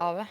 Abi.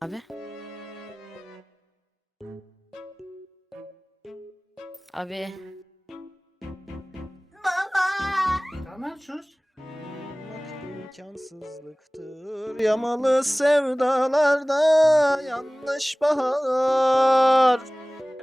Abi. Abi. Tamam sus. imkansızlıktır Yamalı sevdalarda yanlış bahar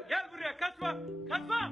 Gel buraya kaçma. Kaçma.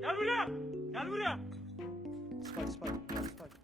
Gel buraya. Gel buraya. Spike spike spike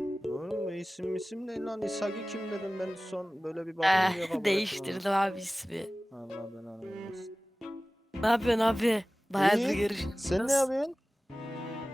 İsim isim ne lan İshaki kim dedim ben son böyle bir kabul Eh, değiştirdim abi ismi. Allah ben anlamasın. Ne yapıyorsun abi? Bayağıdır İyi. görüşürüz. Sen ne yapıyorsun?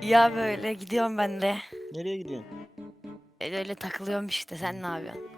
Ya böyle gidiyorum ben de. Nereye gidiyorsun? Öyle, öyle takılıyorum işte sen ne yapıyorsun?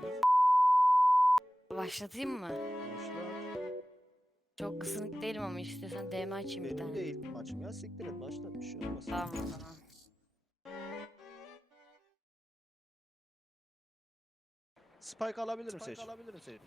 Başlatayım mı? Çok kısınık değilim ama istiyorsan DM açayım bir Benim tane. de ilk maçım ya siktir et başla bir şey olmaz. Tamam tamam. Spike alabilirim seç. alabilirim seç.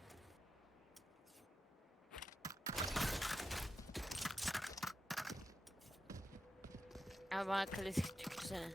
Abi bana klasik tükürsene.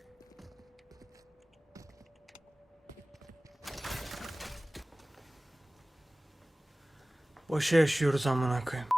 Boşa yaşıyoruz amına koyayım.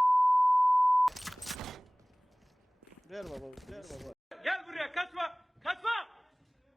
Ver baba ver baba. Gel buraya kaçma. Kaçma.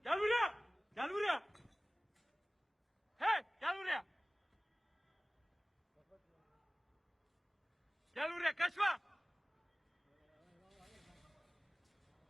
Gel buraya. Gel buraya. Hey gel buraya. Gel buraya kaçma.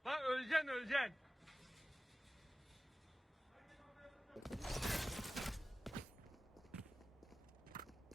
Bak öleceksin öleceksin.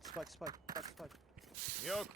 Spike spike spike spike. Yok.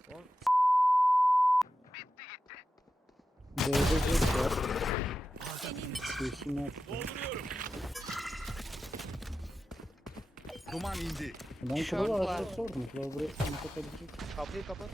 Duman indi. Ben Short Clover'a var. adres sordum. Clover'ı kapatabilecek. Kapıyı kapat.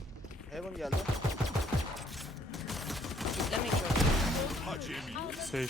Heaven geldi. Kitleme ki o. Sage.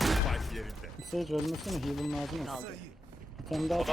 Spike yerinde. Sage ölmesene heal'ın lazım. Bir tane daha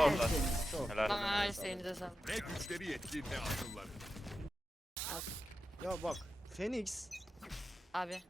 Lan ay seni de sen. Ne güçleri yetti ne akılları. Ya bak Phoenix Abi.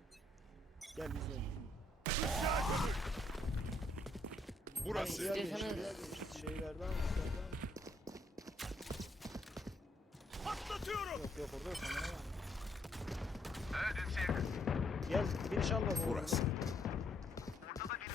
gel bizle. Burası. İstiyorsanız- gel. Şeylerden şeylerden. Patlatıyorum. Yok yok orada yok. Gel bir iş al baba. Burası.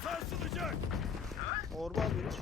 Sarsılacak. Orba al bir iş.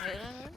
Hayır, hayır, hayır.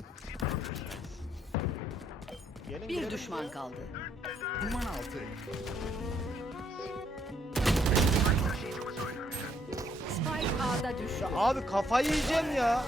Gelin Bir girelim düşman kaldı. Duman altı. Spike A'da düştü. Ya abi kafayı yiyeceğim ya.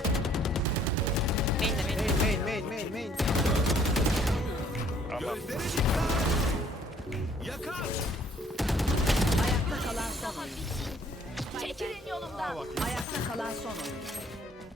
Ayakta kalan son oyuncu.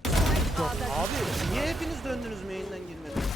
Spike A'da Abi niye hepiniz döndünüz main'den girmediniz?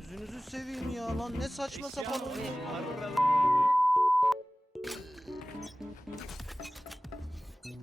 Yüzünüzü seveyim ya lan ne saçma sapan oyun.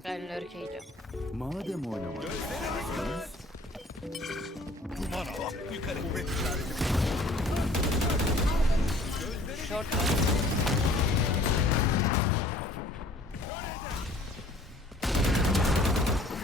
Ben lurk'e gidiyorum. Madem oynamak. Duman al. Yukarı. Kuvvet işareti. Short var.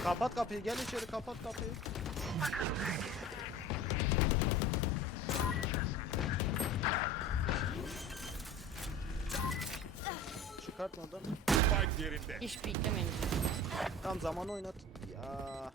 Kapat kapıyı gel içeri kapat kapıyı. Çıkartma oradan. Spike yerinde. Hiç beklemeyin. Tam zaman oynat. Ya.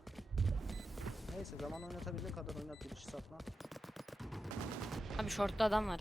Neyse zaman oynatabildiğin kadar oynat bir sakla. Abi short'ta adam var.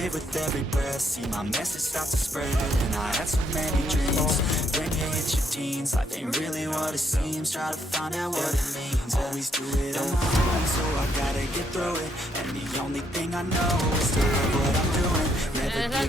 Live with every breath, see my message start to spread. And I had so many dreams. Then you hit your teens, life ain't really what it seems. Try to find out what it means. Always do it on my own, so I gotta get through it. And the only thing I know is to love what I'm doing.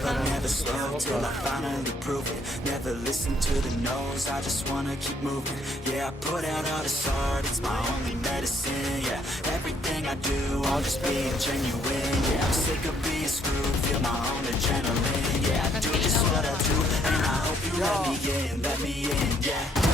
Up, never slow till I finally prove it. Never listen to the no's, I just wanna keep moving. Yeah, I put out all this art, it's my only medicine. Yeah, everything I do, I'm just being genuine. Yeah, I'm sick of being screwed, feel my own adrenaline. Yeah, I do just what I do, and I hope you let me in, let me in. Yeah.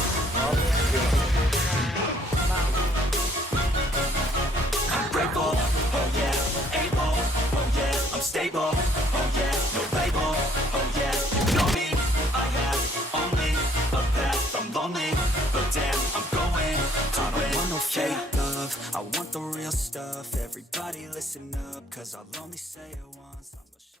Love, I want the real stuff, everybody listen up, cause I'll only say it once, I'm show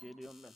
Geliyorum ben.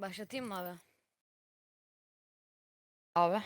Başlatayım mı abi? Abi.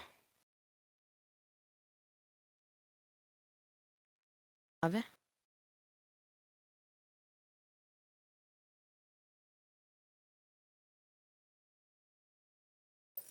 Abi.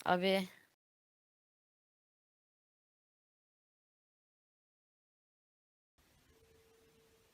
Abi.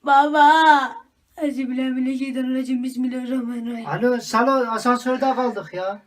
Baba. Euzubillahimineşşeytanirracim. Bismillahirrahmanirrahim. Alo Salo asansörde kaldık ya.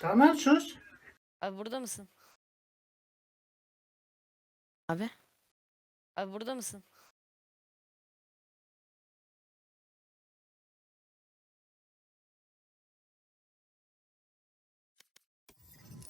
Tamam sus. Abi burada mısın? Abi. Abi burada mısın?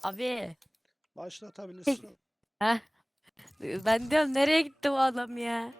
Abi. Başlatabilirsin. Heh. Ben diyorum nereye gitti bu adam ya?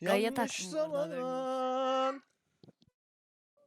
Gaya Yanlış taktım bu arada, haberin olsun. zaman.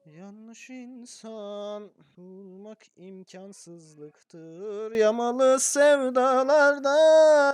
Yanlış insan bulmak imkansızlıktır. Yamalı sevdalarda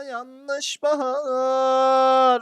yanlış bahar.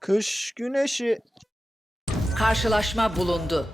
Kış güneşi Karşılaşma bulundu.